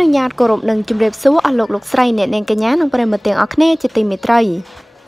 នុញ្ញាតគោរពនឹងជម្រាបសួរអស់លោកលោកស្រីអ្នកនាងកញ្ញានិងប្រិយមិត្តទាំងអស់គ្នាជាទីមេត្រី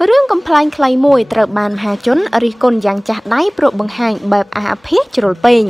រឿងកំ pl ែងខ្លីមួយត្រូវបានមហាជនរិះគន់យ៉ាងចាស់ដៃព្រោះបង្ហាញបែបអះអាភាសជ្រុលពេញ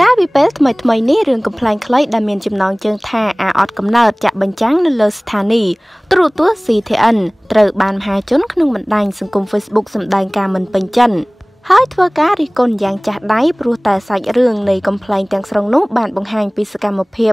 កាលពីពេលថ្មីថ្មីនេះរឿងកំ pl ែងខ្លីដែលមានចំណងជើងថាអាអត់កំណើតចាក់បញ្ចាំងនៅលើស្ថានីយ៍ទូរទស្សន៍ CTN ត្រូវបានមហាជនក្នុងបណ្ដាញសង្គម Facebook សម្ដែងការមិនពេញចិត្ត ហើយធ្វើការរិះគន់យ៉ាងចាស់ដៃព្រោះតែសាច់រឿងនៃកំ pl ែងទាំងស្រុងនោះបានបង្ហាញពីសកម្មភាព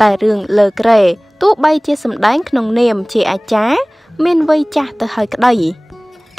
តែរឿងលើក្រែទោះបីជាសម្ដែងក្នុងនាមជាអាចារ្យមានវ័យចាស់ទៅហើយក្តី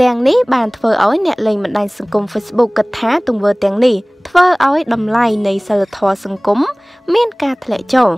ទាំងនេះបានធ្វើឲ្យអ្នកលេងបណ្ដាញសង្គម Facebook គិតថាទង្វើទាំងនេះធ្វើឲ្យតម្លៃនៃសិលធម៌សង្គមមានការធ្លាក់ចុះ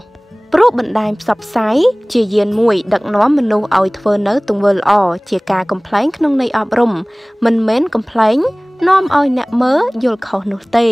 ព្រោះបណ្ដាញផ្សព្វផ្សាយជាយានមួយដឹកនាំមនុស្សឲ្យធ្វើនៅទង្វើល្អជាការកំ pl ែងក្នុងន័យអប់រំមិនមែនកំ pl ែង នាំឲ្យអ្នកមើលយល់ខុសនោះទេ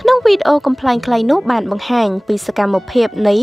ក្នុងវីដេអូកំ pl ែងខ្លីនោះបានបង្ហាញពីសកម្មភាពនៃ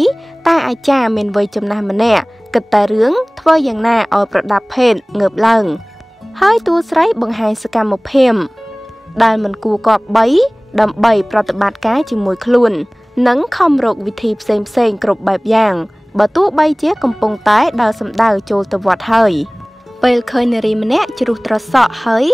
តាអាចារ្យមានវ័យចំណាស់ម្នាក់គិតតែរឿងធ្វើយ៉ាងណាឲ្យប្រដាប់ភេទងើបឡើង ហើយតួស្រីបង្ហាញសកម្មភាពដែលមិនគួរគប្បីដើម្បីប្រតិបត្តិការជាមួយខ្លួន និងខំរកវិធីផ្សេងផ្សេងគ្រប់បែបយ៉ាងបើទោះបីជាកំពុងតែដើរសម្ដៅចូលទៅវត្តហើយពេលឃើញនារីម្នាក់ជ្រុះត្រសក់ហើយ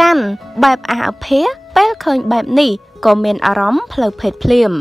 កាន់បែបអះអភាពេលឃើញបែបនេះក៏មានអារម្មណ៍ផ្លូវភេទភ្លាម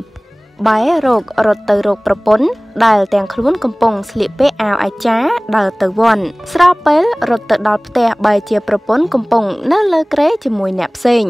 បែររករត់ទៅរកប្រពន្ធដែលទាំងខ្លួនកំពុងស្លៀកពាក់អាវអាចារ្យដើរទៅវត្តស្របពេលរត់ទៅដល់ផ្ទះបែរជាប្រពន្ធកំពុងនៅលើគ្រែជាមួយអ្នកផ្សេង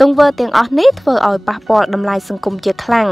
ទង្វើទាំងអស់នេះធ្វើឲ្យប៉ះពាល់តម្លៃសង្គមជាខ្លាំង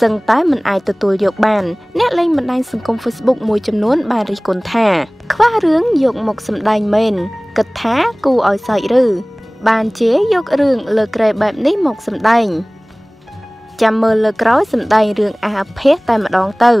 សឹងតែមិនអាចទទួលយកបាន អ្នកលេងបណ្ដាញសង្គម Facebook មួយចំនួនបានរិះគន់ថា ខ្វះរឿងយកមកសម្ដែងមែនគិតថាគូឲ្យសើចឬ បានជាយករឿងលើក្រែបែបនេះមកសម្ដែងចាំមើលលើក្រោយសម្ដែងរឿងអាអភេសតែម្ដងទៅ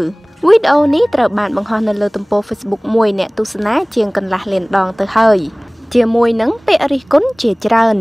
វីដេអូនេះត្រូវបានបង្ហោះនៅលើទំព័រ Facebook មួយអ្នកទស្សនាជាងកន្លះលានដងទៅហើយជាមួយនឹងពាក្យរិះគន់ជាច្រើន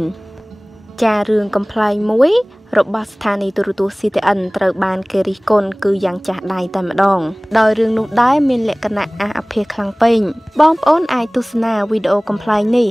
ចារឿងកំ pl ែងមួយរបស់ស្ថានីយ៍ទូរទស្សន៍ CTN ត្រូវបានគេរិះគន់គឺយ៉ាងចាស់ដៃតែម្ដង ដោយរឿងនោះដែរមានលក្ខណៈអះអាភាសខ្លាំងពេកបងប្អូនអាចទស្សនាវីដេអូកំ pl ែងនេះ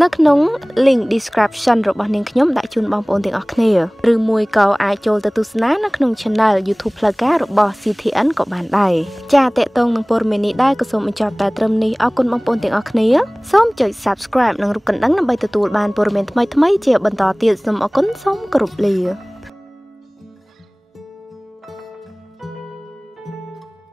នៅក្នុង link description របស់នាងខ្ញុំដាក់ជូនបងប្អូនទាំងអស់គ្នាឬមួយក៏អាចចូលទៅទស្សនានៅក្នុង channel YouTube ផ្លូវការរបស់ CTN ក៏បានដែរចាតកតងនឹងព័ត៌មាននេះដែរក៏សូមបញ្ចប់តែត្រឹមនេះអរគុណបងប្អូនទាំងអស់គ្នាសូមចុច subscribe និងរូបកណ្ដឹងដើម្បីទទួលបានព័ត៌មានថ្មីៗជាបន្តទៀតសូមអរគុណសូមគោរពលា